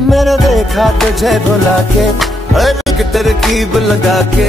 मैंने देखा तुझे भुला के। हर एक तरकीब लगा के,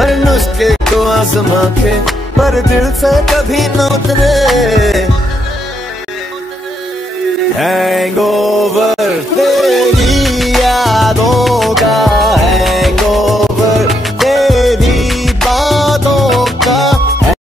हर नुस्खे को आजमा के। पर दिल से कभी न उतरे। हैंगओवर तेरी